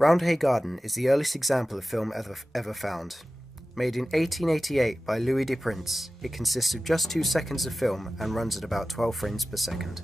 Roundhay Garden is the earliest example of film ever, ever found. Made in 1888 by Louis Le Prince, it consists of just two seconds of film and runs at about 12 frames per second.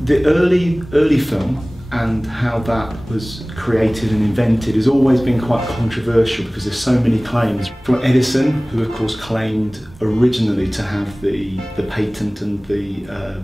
The early, early film and how that was created and invented has always been quite controversial because there's so many claims from Edison, who of course claimed originally to have the, the patent and the, uh,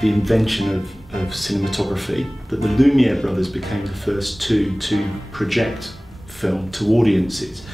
the invention of, of cinematography, that the Lumiere brothers became the first two to project film to audiences.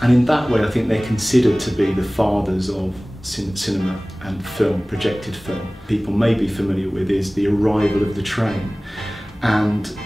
And in that way, I think they're considered to be the fathers of cinema and film, projected film. People may be familiar with is the arrival of the train. And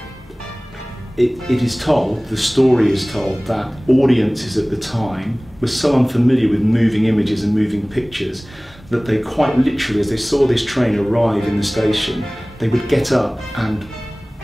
it, it is told, the story is told, that audiences at the time were so unfamiliar with moving images and moving pictures that they quite literally, as they saw this train arrive in the station, they would get up and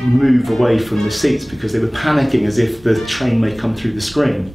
move away from the seats because they were panicking as if the train may come through the screen.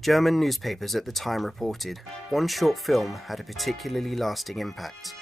German newspapers at the time reported one short film had a particularly lasting impact.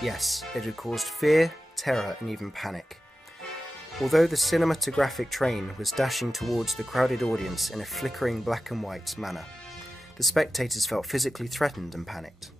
Yes, it had caused fear, terror, and even panic. Although the cinematographic train was dashing towards the crowded audience in a flickering black and white manner, the spectators felt physically threatened and panicked.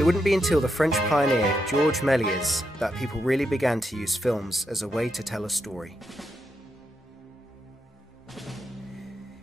It wouldn't be until the French pioneer Georges Méliès that people really began to use films as a way to tell a story.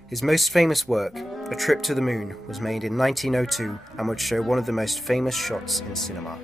His most famous work, A Trip to the Moon, was made in 1902 and would show one of the most famous shots in cinema.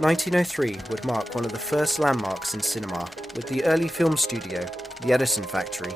1903 would mark one of the first landmarks in cinema, with the early film studio, the Edison Factory,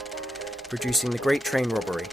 producing The Great Train Robbery.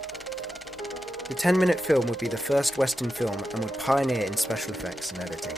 The 10 minute film would be the first Western film and would pioneer in special effects and editing.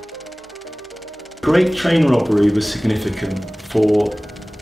Great Train Robbery was significant for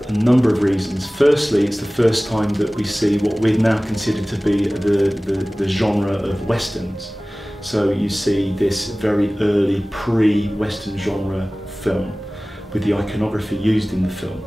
a number of reasons. Firstly, it's the first time that we see what we now consider to be the, the, the genre of westerns. So you see this very early pre-Western genre film with the iconography used in the film.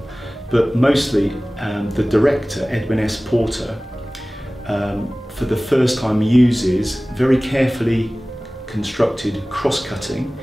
But mostly um, the director, Edwin S. Porter, um, for the first time uses very carefully constructed cross-cutting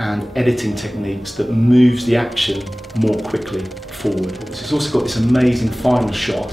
and editing techniques that moves the action more quickly forward. It's also got this amazing final shot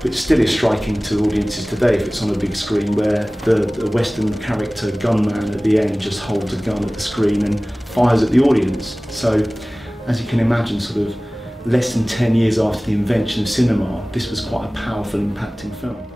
but still is striking to audiences today if it's on a big screen where the, the Western character gunman at the end just holds a gun at the screen and fires at the audience. So, as you can imagine, sort of less than 10 years after the invention of cinema, this was quite a powerful, impacting film.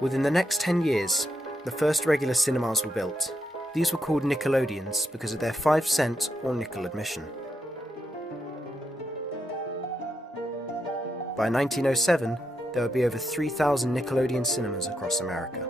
Within the next 10 years, the first regular cinemas were built. These were called Nickelodeons because of their 5 cent or nickel admission. By 1907, there would be over 3,000 Nickelodeon cinemas across America.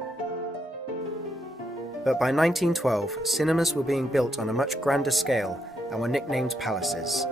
But by 1912, cinemas were being built on a much grander scale and were nicknamed palaces.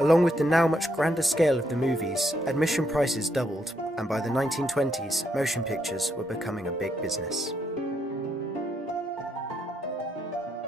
Along with the now much grander scale of the movies, admission prices doubled, and by the 1920s, motion pictures were becoming a big business.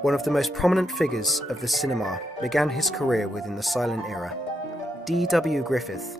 One of the most prominent figures of the cinema began his career within the silent era. D.W. Griffith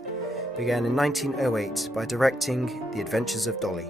began in 1908 by directing The Adventures of Dollie.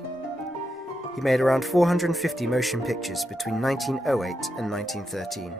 He made around 450 motion pictures between 1908 and 1913,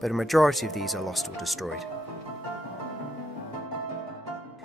but a majority of these are lost or destroyed.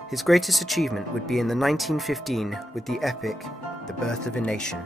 His greatest achievement would be in the 1915 with the epic The Birth of a Nation.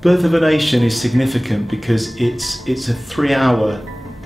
Birth of a Nation is significant because it's it's a three-hour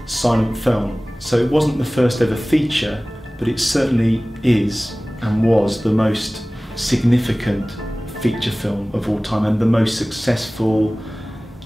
silent film. So it wasn't the first ever feature, but it certainly is and was the most significant feature film of all time and the most successful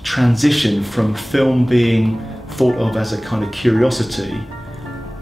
transition from film being thought of as a kind of curiosity,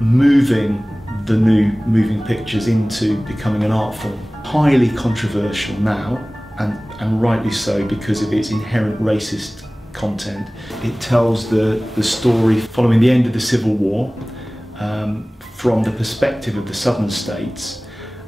moving the new moving pictures into becoming an art form. Highly controversial now, and, and rightly so because of its inherent racist content. It tells the, the story following the end of the Civil War um, from the perspective of the southern states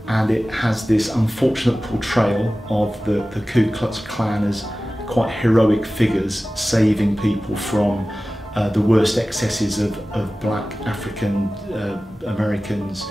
and it has this unfortunate portrayal of the, the Ku Klux Klan as quite heroic figures saving people from uh, the worst excesses of, of black African uh, Americans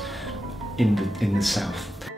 in the, in the South.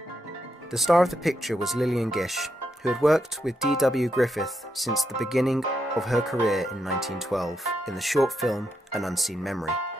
The star of the picture was Lillian Gish, who had worked with D.W. Griffith since the beginning of her career in 1912 in the short film An Unseen Enemy.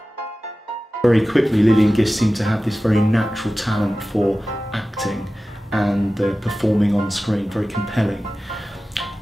Very quickly, Lillian Gish seemed to have this very natural talent for acting and uh, performing on screen, very compelling.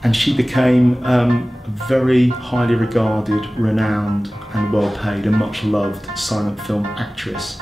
And she became um, a very highly regarded, renowned, and well paid and much loved silent film actress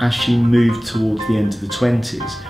as she moved towards the end of the 20s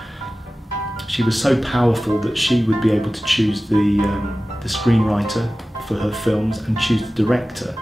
she was so powerful that she would be able to choose the, um, the screenwriter for her films and choose the director.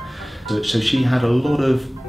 So, so she had a lot of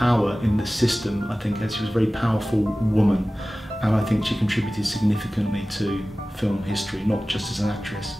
power in the system, I think, as she was a very powerful woman. And I think she contributed significantly to film history, not just as an actress.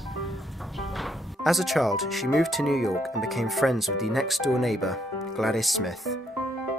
As a child, she moved to New York and became friends with the next door neighbour, Gladys Smith,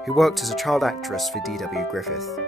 who worked as a child actress for D.W. Griffith.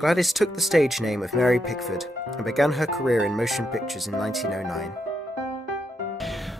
Gladys took the stage name of Mary Pickford and began her career in motion pictures in 1909.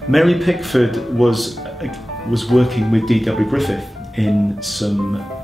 Mary Pickford was, uh, was working with D.W. Griffith in some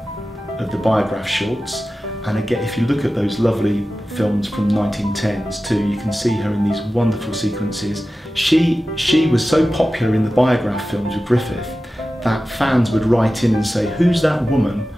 of the biograph shorts. And again if you look at those lovely films from 1910s too you can see her in these wonderful sequences. She she was so popular in the biograph films with Griffith that fans would write in and say who's that woman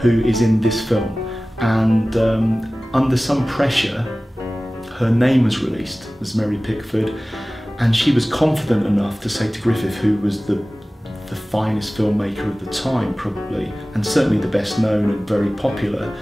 who is in this film? And um, under some pressure, her name was released as Mary Pickford, and she was confident enough to say to Griffith, who was the the finest filmmaker of the time, probably, and certainly the best known and very popular,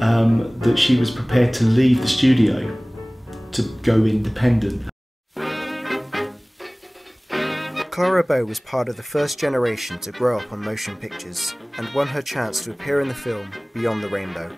um, that she was prepared to leave the studio to go independent. Clara Bow was part of the first generation to grow up on motion pictures and won her chance to appear in the film Beyond the Rainbow.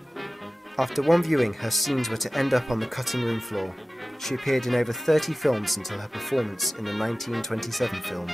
After one viewing, her scenes were to end up on the cutting room floor. She appeared in over 30 films until her performance in the 1927 film,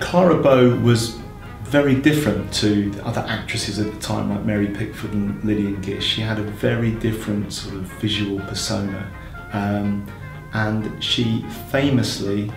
Clara Bow was very different to the other actresses at the time, like Mary Pickford and Lillian Gish. She had a very different sort of visual persona, um, and she famously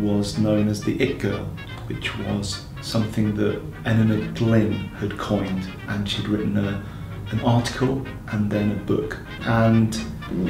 was known as the It Girl, which was something that Elinor Glyn had coined, and she'd written a, an article and then a book. And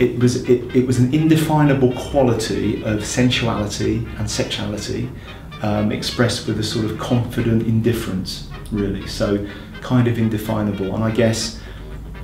it was, it, it was an indefinable quality of sensuality and sexuality um, expressed with a sort of confident indifference, really. So, kind of indefinable. And I guess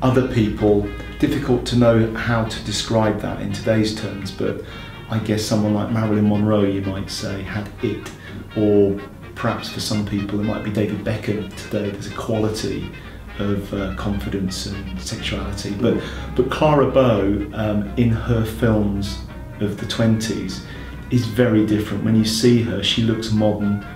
other people, difficult to know how to describe that in today's terms, but I guess someone like Marilyn Monroe, you might say, had it, or perhaps for some people it might be David Beckham today. There's a quality of uh, confidence and sexuality. But but Clara Bow um, in her films of the 20s is very different. When you see her, she looks modern.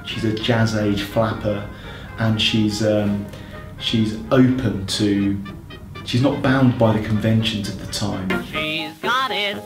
She's a jazz age flapper, and she's um, she's open to. She's not bound by the conventions of the time. She's got it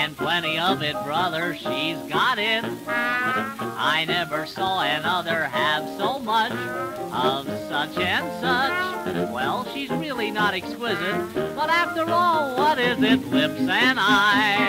and plenty of it, brother, she's got it. I never saw another have so much of such and such. Well, she's really not exquisite, but after all, what is it? Lips and eyes.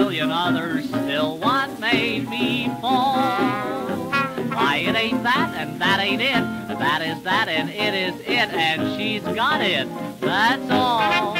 Million others, still what made me fall. Why, it ain't that, and that ain't it. That is that, and it is it, and she's got it. That's all.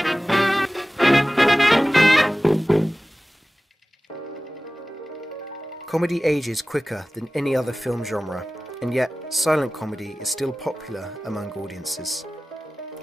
Comedy ages quicker than any other film genre, and yet silent comedy is still popular among audiences.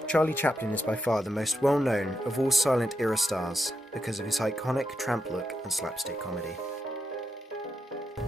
Charlie Chaplin is by far the most well known of all silent era stars because of his iconic tramp look and slapstick comedy.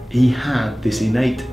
He had this innate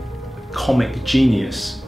comic genius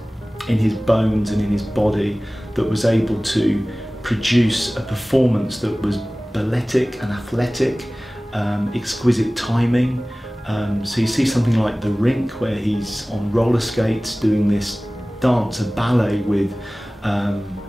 in his bones and in his body that was able to produce a performance that was balletic and athletic, um, exquisite timing, um, so you see something like The Rink, where he's on roller skates doing this dance, a ballet with um,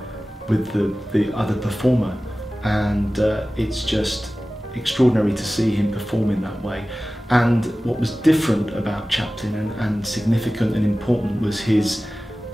with the, the other performer, and uh, it's just extraordinary to see him perform in that way. And what was different about Chaplin and, and significant and important was his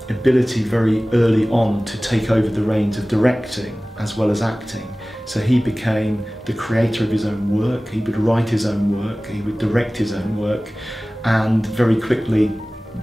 ability very early on to take over the reins of directing as well as acting. So he became the creator of his own work, he would write his own work, he would direct his own work, and very quickly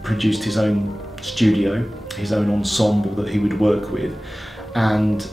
produced his own studio, his own ensemble that he would work with. And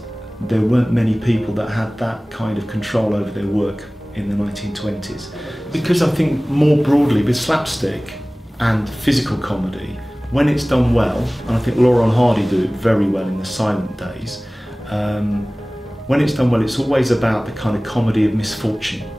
there weren't many people that had that kind of control over their work in the 1920s. Because I think more broadly with slapstick and physical comedy, when it's done well, and I think Laurel and Hardy do it very well in the silent days, um, when it's done well, it's always about the kind of comedy of misfortune.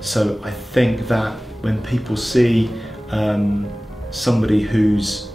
So I think that when people see um, somebody who's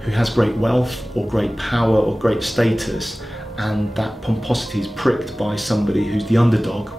who has great wealth or great power or great status, and that pomposity is pricked by somebody who's the underdog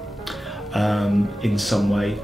um, in some way,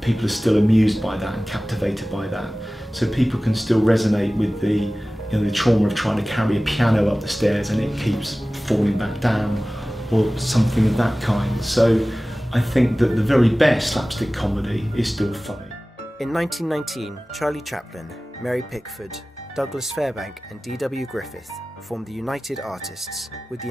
people are still amused by that and captivated by that. So people can still resonate with the, you know, the trauma of trying to carry a piano up the stairs and it keeps falling back down or something of that kind. So I think that the very best slapstick comedy is still funny. In 1919, Charlie Chaplin, Mary Pickford, Douglas Fairbanks, and D.W. Griffith formed the United Artists with the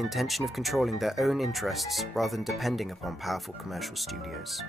intention of controlling their own interests rather than depending upon powerful commercial studios.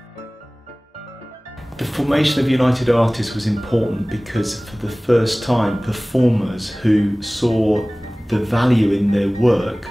The formation of United Artists was important because for the first time performers who saw the value in their work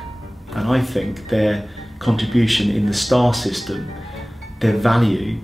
and I think their contribution in the star system, their value,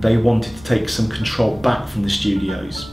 they wanted to take some control back from the studios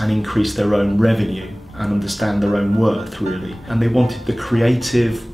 and increase their own revenue and understand their own worth really and they wanted the creative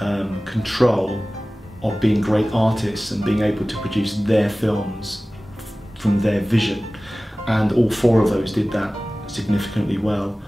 um, control of being great artists and being able to produce their films from their vision and all four of those did that significantly well.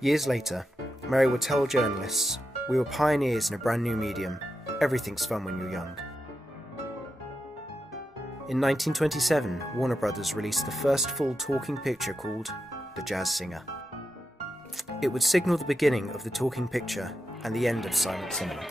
Years later, Mary would tell journalists, We were pioneers in a brand new medium. Everything's fun when you're young. In 1927, Warner Brothers released the first full talking picture called The Jazz Singer. It would signal the beginning of the talking picture and the end of silent cinema.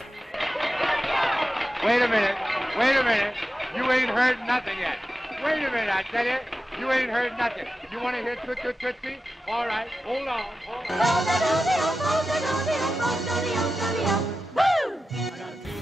Wait a minute, wait a minute. You ain't heard nothing yet. Wait a minute, I tell you. You ain't heard nothing. You want to hear Toot Toot Tootsie? All right, hold on. Hold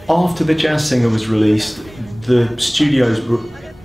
on. After The Jazz Singer was released, the studios were,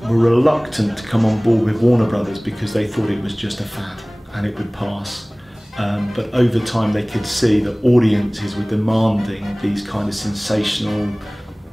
were reluctant to come on board with Warner Brothers because they thought it was just a fad and it would pass. Um, but over time they could see that audiences were demanding these kind of sensational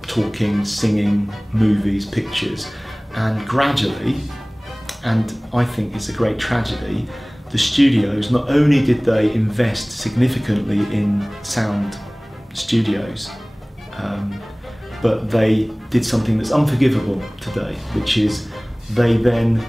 talking, singing movies, pictures and gradually, and I think it's a great tragedy, the studios, not only did they invest significantly in sound studios, um, but they did something that's unforgivable today, which is they then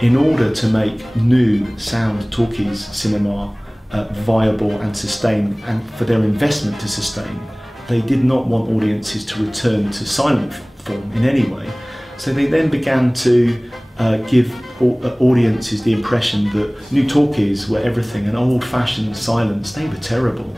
in order to make new sound talkies cinema uh, viable and sustain and for their investment to sustain, they did not want audiences to return to silent form in any way. So they then began to uh, give uh, audiences the impression that new talkies were everything and old-fashioned silence, they were terrible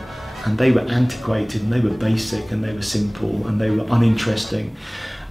and they were antiquated and they were basic and they were simple and they were uninteresting.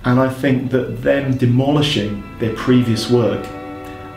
And I think that them demolishing their previous work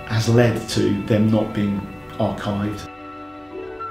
has led to them not being archived.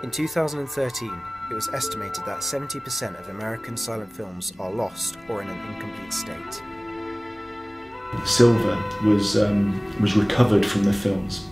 In 2013, it was estimated that 70% of American silent films are lost or in an incomplete state. Silver was, um, was recovered from the films,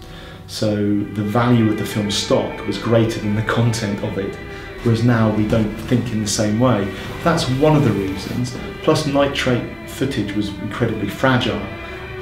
so the value of the film stock was greater than the content of it, whereas now we don't think in the same way. That's one of the reasons, plus nitrate footage was incredibly fragile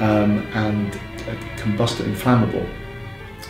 um, and combustor inflammable.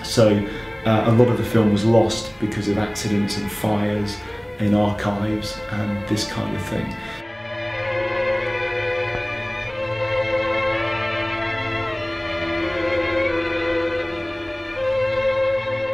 So uh, a lot of the film was lost because of accidents and fires in archives and this kind of thing.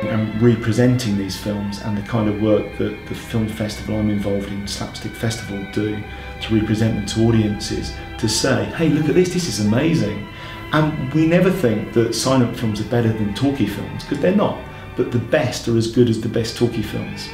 And representing these films and the kind of work that the film festival I'm involved in, Slapstick Festival, do to represent them to audiences to say, hey, look at this, this is amazing. And we never think that silent films are better than talkie films, because they're not. But the best are as good as the best talkie films.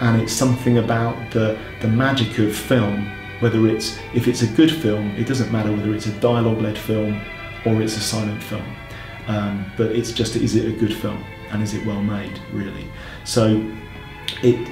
And it's something about the, the magic of film, whether it's, if it's a good film, it doesn't matter whether it's a dialogue-led film or it's a silent film. Um, but it's just, is it a good film? And is it well made, really? So it,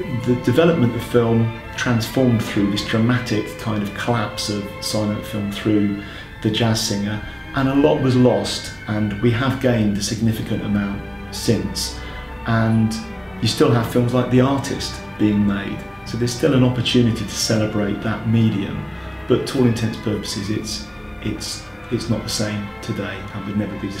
the development of film transformed through this dramatic kind of collapse of silent film through the jazz singer, and a lot was lost, and we have gained a significant amount since. And you still have films like The Artist being made, so there's still an opportunity to celebrate that medium, but to all intents and purposes, it's it's it's not the same today and would never be the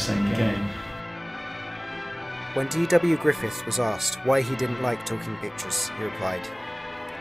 same again. When D.W. Griffith was asked why he didn't like talking pictures, he replied,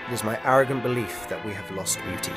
It is my arrogant belief that we have lost beauty.